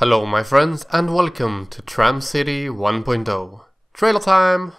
Hello my friends and welcome to Tram City 1.0. Trailer time!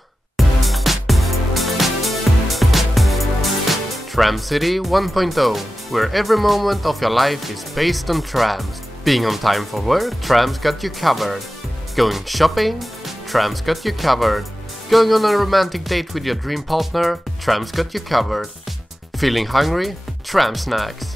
Tram City 1.0, where every moment of your life is based on trams. Being on time for work, trams got you covered. Going shopping, trams got you covered. Going on a romantic date with your dream partner, trams got you covered. Feeling hungry, tram snacks.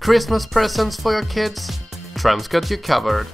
Christmas presents for your kids, trams got you covered.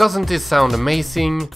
Doesn't this sound amazing?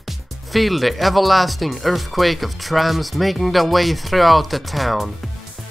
Feel the everlasting earthquake of trams making their way throughout the town.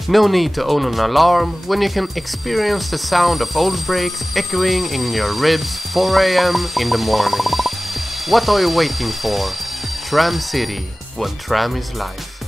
No need to own an alarm when you can experience the sound of old brakes echoing in your ribs 4am in the morning. What are you waiting for? Tram City, when tram is life.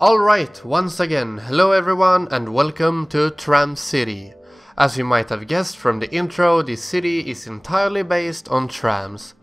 Alright, once again, hello everyone and welcome to Tram City. As you might have guessed from the intro, this city is entirely based on trams.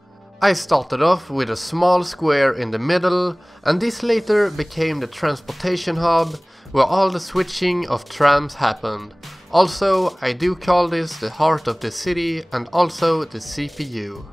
I started off with a small square in the middle, and this later became the transportation hub, where all the switching of trams happened. Also, I do call this the heart of the city and also the CPU.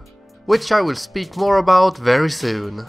Which I will speak more about very soon.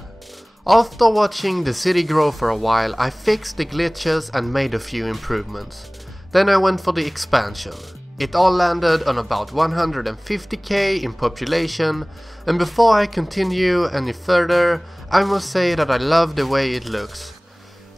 After watching the city grow for a while, I fixed the glitches and made a few improvements. Then I went for the expansion. It all landed on about 150k in population and before I continue any further I must say that I love the way it looks.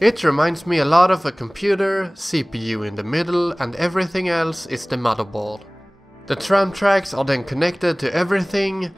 It reminds me a lot of a computer, CPU in the middle and everything else is the motherboard. The tram tracks are then connected to everything.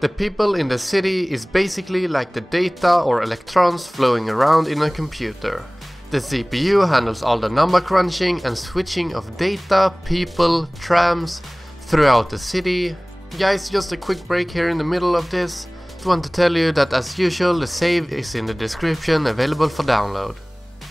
The people in the city is basically like the data or electrons flowing around in a computer. The CPU handles all the number crunching and switching of data, people, trams throughout the city. Guys, just a quick break here in the middle of this. Just want to tell you that as usual the save is in the description available for download.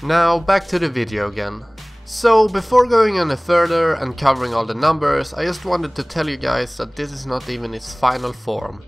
Now back to the video again. So before going any further and covering all the numbers, I just wanted to tell you guys that this is not even its final form.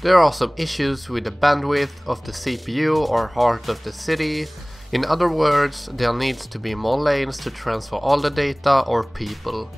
There are some issues with the bandwidth of the CPU or heart of the city, in other words, there needs to be more lanes to transfer all the data or people.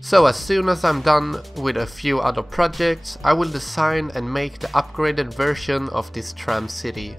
So as soon as I'm done with a few other projects, I will design and make the upgraded version of this tram city.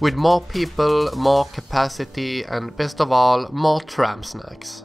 With more people, more capacity and best of all, more tram snacks.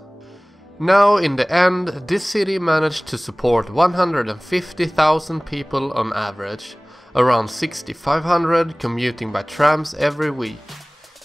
Now in the end, this city managed to support 150,000 people on average, around 6500 commuting by trams every week.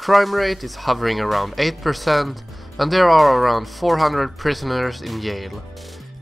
Crime rate is hovering around 8% and there are around 400 prisoners in jail.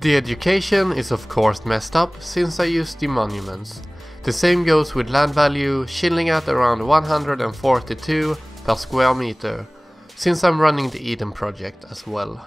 The education is of course messed up since I used the monuments. The same goes with land value, chilling at around 142 per square meter, since I'm running the Eden project as well.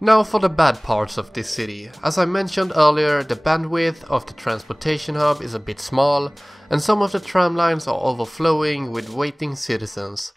Now for the bad parts of this city. As I mentioned earlier, the bandwidth of the transportation hub is a bit small, and some of the tram lines are overflowing with waiting citizens.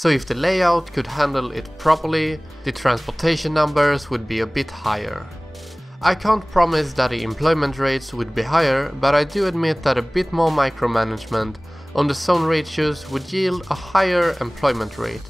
So if the layout could handle it properly, the transportation numbers would be a bit higher. I can't promise that the employment rates would be higher, but I do admit that a bit more micromanagement on the zone ratios would yield a higher employment rate,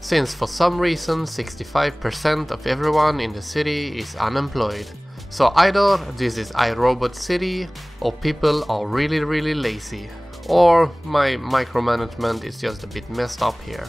since for some reason 65% of everyone in the city is unemployed. So either this is iRobot City, or people are really really lazy. Or my micromanagement is just a bit messed up here.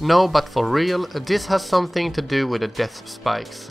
No, but for real, this has something to do with the death spikes.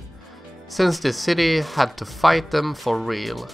Since the city had to fight them for real.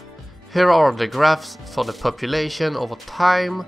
Here are the graphs for the population over time,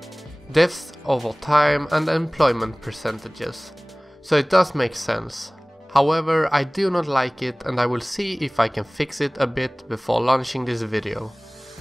deaths over time and employment percentages. So it does make sense. However, I do not like it and I will see if I can fix it a bit before launching this video.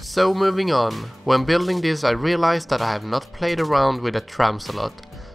So moving on, when building this I realized that I have not played around with the trams a lot,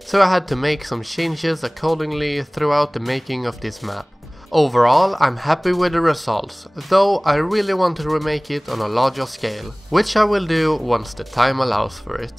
so I had to make some changes accordingly throughout the making of this map. Overall, I'm happy with the results, though I really want to remake it on a larger scale, which I will do once the time allows for it.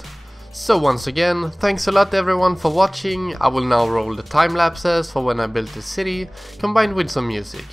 So once again, thanks a lot everyone for watching, I will now roll the time lapses for when I built the city, combined with some music.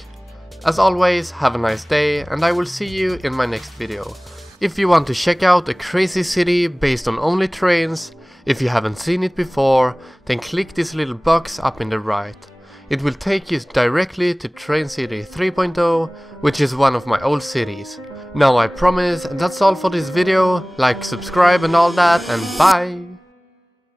As always, have a nice day and I will see you in my next video. If you want to check out a crazy city based on only trains, if you haven't seen it before, then click this little box up in the right. it will take you directly to Train City 3.0, which is one of my old cities. Now I promise, that's all for this video, like, subscribe and all that, and bye!